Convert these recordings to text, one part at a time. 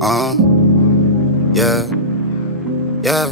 Uh, yeah, yeah.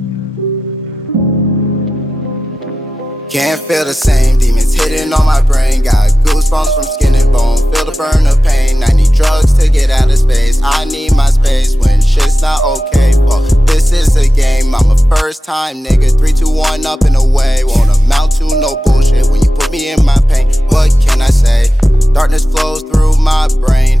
Can't feel the same demons hitting on my brain. Got goosebumps from skin and bone. Feel the burn of pain. I need drugs to get out of space. I need my space when shit's not okay. Fuck, this is a game. I'm a first time nigga. Three, two, one, up and away. Won't amount to no bullshit when you put me in my pain. What can I say? Darkness flows through my brain.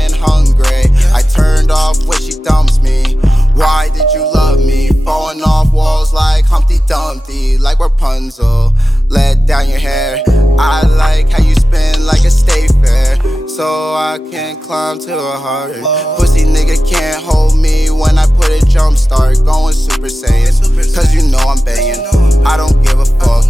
And hungry. I turned off when she dumps me. Why did you love me? Falling off walls like Humpty Dumpty, like Rapunzel. Let down your hair. I like how you spin like a state fair, so I can climb to a heart. Pussy nigga can't hold me when I put a jump start. Going Super Saiyan, cause you know I'm banging. I don't give a fuck,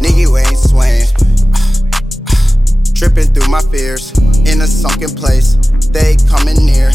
nigga, you ain't swaying. Tripping through my fears in a sunken place. They coming near.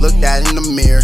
Look that in the mirror.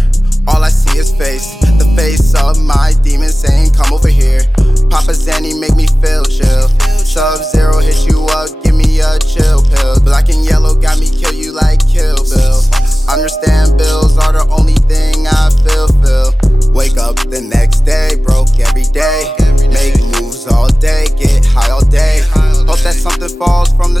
All I see is face. The face of my demon saying, Come over here. Papa Zanny make me feel chill. Sub Zero hit you up, give me a chill pill. Black and yellow got me kill you like Kill Bill. Understand bills are the only thing I feel, feel. Wake up the next day, broke every day. Make moves all day, get high all day. Hope that something falls from the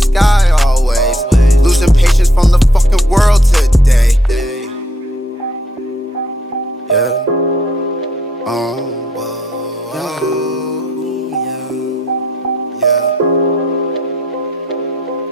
sky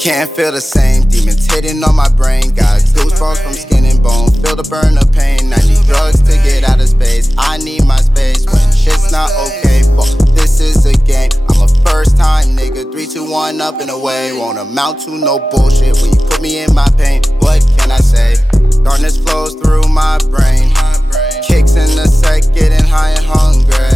Can't feel the same. Demons hitting on my brain. Got goosebumps from skin and bone. Feel the burn of pain. I need drugs to get out of space. I need my space when shit's not okay. Fuck, this is a game. I'm a first time nigga. Three, two, one, up and away. Won't amount to no bullshit when you put me in my pain. What can I say? Darkness flows through my brain.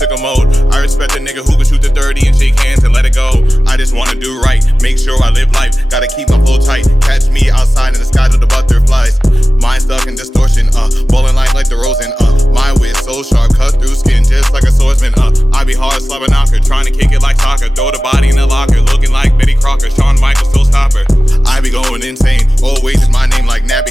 I respect a nigga who can shoot the 30 and shake hands and let it go. I just wanna do right, make sure I live life. Gotta keep my flow tight. Catch me outside in the skies with the butterflies. Mind stuck in distortion, uh. Bowling line like the Rosen, uh. My wit so sharp, cut through skin just like a swordsman, uh. I be hard, slap a knocker, trying to kick it like soccer. Throw the body in the locker, looking like Betty Crocker. Shawn Michaels, still stopper. I be going insane. Always is my name like nappy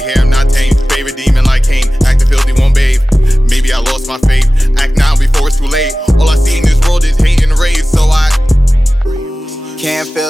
hair,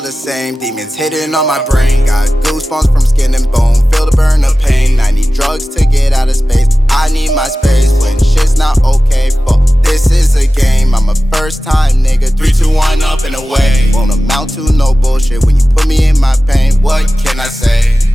the same. Demons hitting on my brain. Got goosebumps from skin and bone. Feel the burn of pain. I need drugs to get out of space. I need my space when shit's not okay. Fuck, this is a game. I'm a first time nigga. Three, two, one, up and away. Won't amount to no bullshit when you put me in my pain. What can I say?